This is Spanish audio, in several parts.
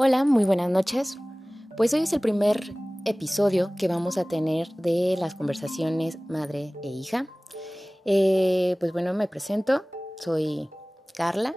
Hola, muy buenas noches. Pues hoy es el primer episodio que vamos a tener de las conversaciones madre e hija. Eh, pues bueno, me presento, soy Carla,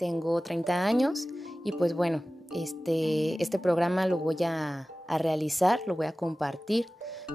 tengo 30 años y pues bueno, este, este programa lo voy a, a realizar, lo voy a compartir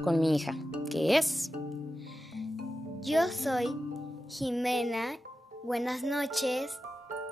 con mi hija, que es... Yo soy Jimena, buenas noches,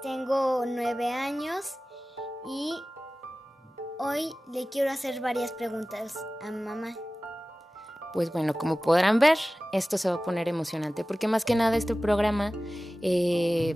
tengo nueve años y Hoy le quiero hacer varias preguntas a mamá. Pues bueno, como podrán ver, esto se va a poner emocionante, porque más que nada este programa eh,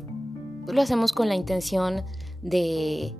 lo hacemos con la intención de,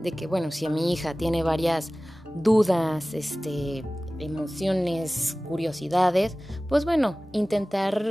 de, que, bueno, si a mi hija tiene varias dudas, este, emociones, curiosidades, pues bueno, intentar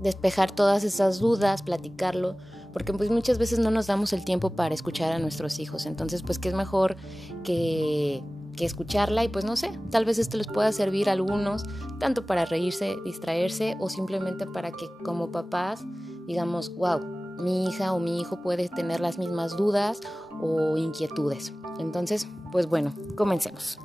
despejar todas esas dudas, platicarlo porque pues muchas veces no nos damos el tiempo para escuchar a nuestros hijos, entonces pues que es mejor que, que escucharla y pues no sé, tal vez esto les pueda servir a algunos, tanto para reírse, distraerse o simplemente para que como papás digamos, wow, mi hija o mi hijo puede tener las mismas dudas o inquietudes. Entonces, pues bueno, comencemos.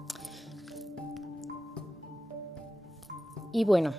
Y bueno,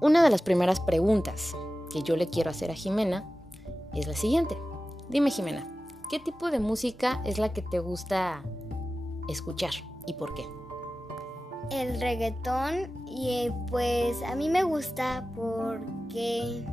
una de las primeras preguntas que yo le quiero hacer a Jimena es la siguiente. Dime Jimena, ¿qué tipo de música es la que te gusta escuchar y por qué? El reggaetón y pues a mí me gusta porque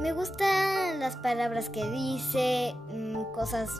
me gustan las palabras que dice, mm, cosas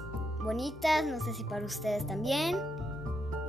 bonitas, no sé si para ustedes también.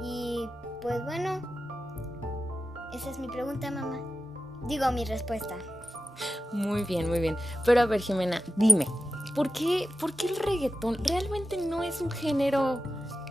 Y pues bueno, esa es mi pregunta, mamá. Digo mi respuesta. Muy bien, muy bien. Pero a ver, Jimena, dime, ¿por qué, ¿por qué el reggaetón realmente no es un género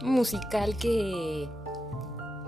musical que,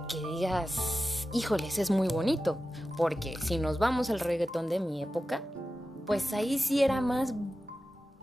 que digas, híjoles, es muy bonito? Porque si nos vamos al reggaetón de mi época, pues ahí sí era más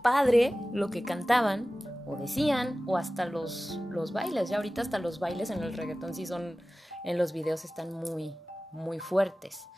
padre lo que cantaban o decían, o hasta los, los bailes. Ya ahorita hasta los bailes en el reggaetón sí son, en los videos están muy, muy fuertes.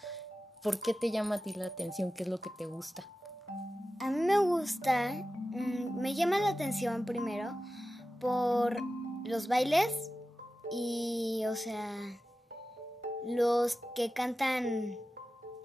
¿Por qué te llama a ti la atención? ¿Qué es lo que te gusta? A mí me gusta, mm, me llama la atención primero por los bailes y, o sea, los que cantan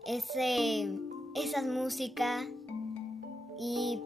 ese, esas músicas y,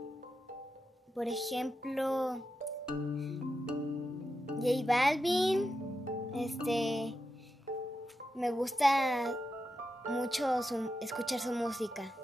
por ejemplo, J Balvin, este, me gusta mucho escuchar su música.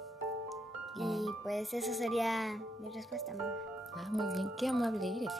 Y mm. pues eso sería mi respuesta, mamá. Ah, muy bien, qué amable eres,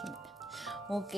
Ok,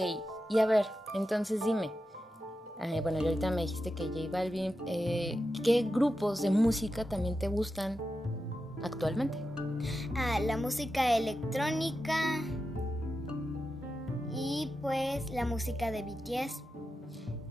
y a ver, entonces dime. Eh, bueno, y ahorita me dijiste que J Balvin, eh, ¿qué grupos de música también te gustan actualmente? Ah, la música electrónica y pues la música de BTS.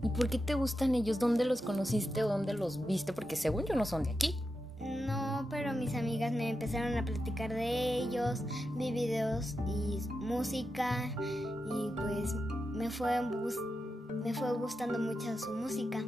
¿Y por qué te gustan ellos? ¿Dónde los conociste o dónde los viste? Porque según yo no son de aquí. No, pero mis amigas me empezaron a platicar de ellos, vi videos y música y pues me fue, me fue gustando mucho su música.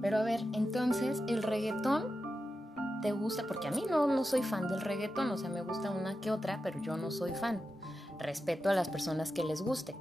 Pero a ver, entonces el reggaetón te gusta, porque a mí no, no soy fan del reggaetón, o sea, me gusta una que otra, pero yo no soy fan. Respeto a las personas que les guste.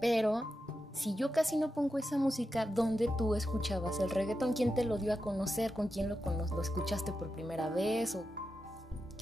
Pero si yo casi no pongo esa música, ¿dónde tú escuchabas el reggaetón? ¿Quién te lo dio a conocer? ¿Con quién lo, escuchaste por primera vez? ¿O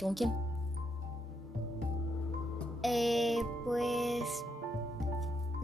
con quién? Eh, pues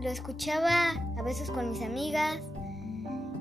lo escuchaba a veces con mis amigas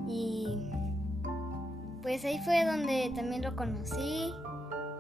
y pues ahí fue donde también lo conocí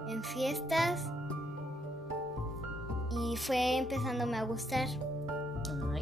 en fiestas y fue empezándome a gustar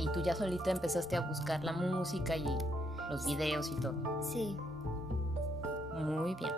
y tú ya solita empezaste a buscar la música y los videos y todo. Sí. Muy bien.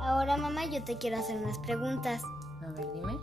Ahora, mamá, yo te quiero hacer unas preguntas. A ver, dime.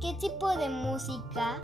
¿Qué tipo de música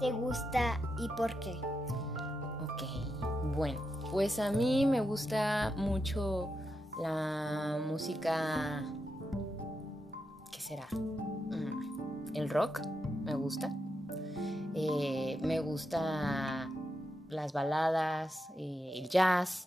te gusta y por qué? Ok, bueno, pues a mí me gusta mucho la música... ¿Qué será? Mm, el rock, me gusta. Eh, me gusta las baladas, eh, el jazz,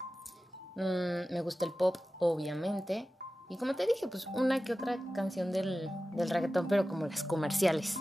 mm, me gusta el pop, obviamente. Y como te dije, pues una que otra canción del, del reggaetón, pero como las comerciales.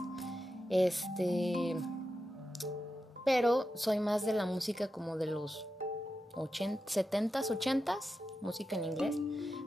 Este. pero soy más de la música como de los 80, 70s, 80s, música en inglés.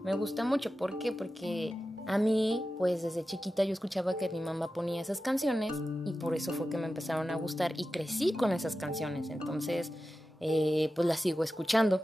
Me gusta mucho, ¿por qué? Porque a mí, pues desde chiquita yo escuchaba que mi mamá ponía esas canciones y por eso fue que me empezaron a gustar y crecí con esas canciones. Entonces, eh, pues las sigo escuchando.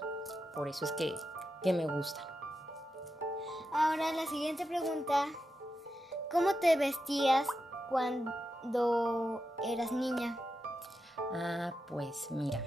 Por eso es que, que me gustan. Ahora la siguiente pregunta. ¿Cómo te vestías cuando eras niña? Ah, pues mira.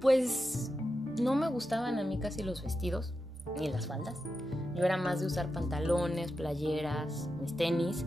Pues no me gustaban a mí casi los vestidos ni las faldas. Yo era más de usar pantalones, playeras, mis tenis,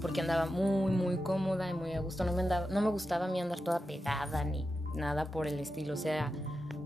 porque andaba muy, muy cómoda y muy a gusto. No me, andaba, no me gustaba a mí andar toda pegada ni nada por el estilo. O sea,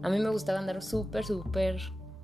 a mí me gustaba andar súper, súper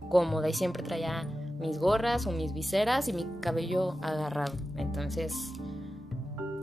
cómoda y siempre traía mis gorras o mis viseras y mi cabello agarrado. Entonces,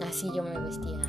así yo me vestía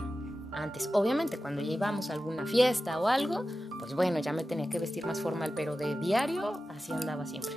antes. Obviamente, cuando ya íbamos a alguna fiesta o algo, pues bueno, ya me tenía que vestir más formal, pero de diario así andaba siempre.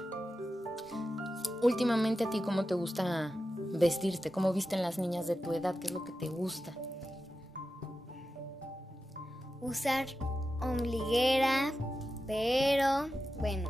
Últimamente a ti, ¿cómo te gusta vestirte? ¿Cómo visten las niñas de tu edad? ¿Qué es lo que te gusta? Usar ombliguera, pero bueno,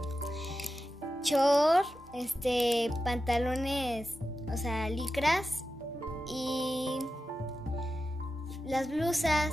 short, este, pantalones, o sea, licras y las blusas.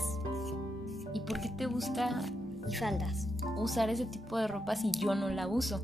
¿Y por qué te gusta? Y faldas. Usar ese tipo de ropa si yo no la uso.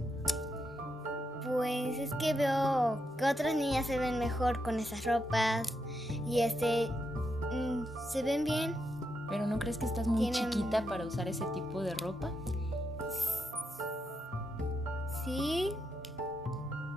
Pues es que veo que otras niñas se ven mejor con esas ropas y este mm, se ven bien. ¿Pero no crees que estás muy chiquita para usar ese tipo de ropa? Sí,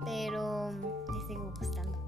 pero me sigo gustando.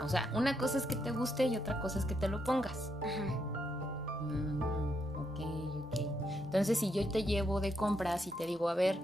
O sea, una cosa es que te guste y otra cosa es que te lo pongas. Ajá. Mm, ok, ok. Entonces, si yo te llevo de compras y te digo, a ver,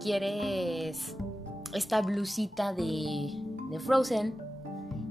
¿quieres esta blusita de, de Frozen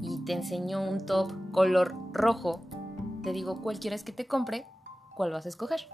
y te enseño un top color rojo, te digo, ¿cuál quieres que te compre? ¿Cuál vas a escoger?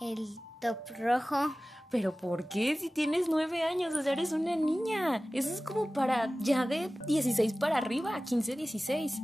El top rojo. ¿Pero por qué? Si tienes nueve años, o sea, eres una niña. Eso es como para ya de 16 para arriba, 15, 16.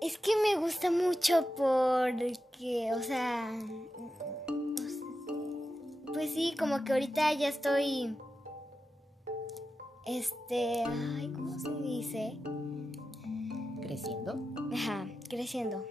Es que me gusta mucho porque, o sea, pues sí, como que ahorita ya estoy. Este. Ay, ¿cómo se dice? ¿Creciendo? Ajá, creciendo.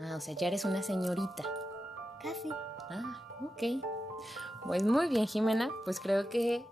Ah, o sea, ya eres una señorita. Casi. Ah, ok. Pues muy bien, Jimena. Pues creo que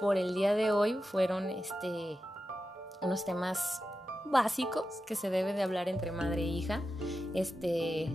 por el día de hoy fueron este unos temas básicos que se debe de hablar entre madre e hija. Este,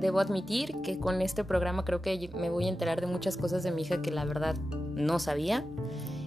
debo admitir que con este programa creo que me voy a enterar de muchas cosas de mi hija que la verdad no sabía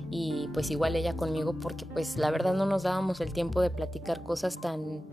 y pues igual ella conmigo porque pues la verdad no nos dábamos el tiempo de platicar cosas tan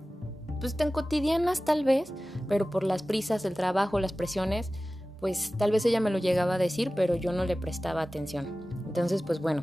pues tan cotidianas tal vez, pero por las prisas, el trabajo, las presiones, pues tal vez ella me lo llegaba a decir, pero yo no le prestaba atención. Entonces pues bueno,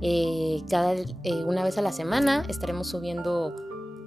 eh, cada eh, una vez a la semana estaremos subiendo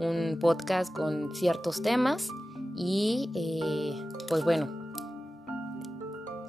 un podcast con ciertos temas y eh, pues bueno,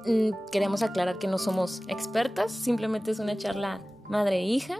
mm, queremos aclarar que no somos expertas, simplemente es una charla madre e hija.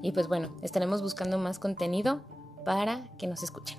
Y pues bueno, estaremos buscando más contenido para que nos escuchen.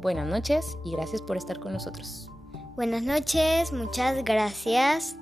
Buenas noches y gracias por estar con nosotros. Buenas noches, muchas gracias.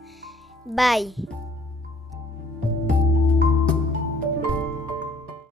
Bye.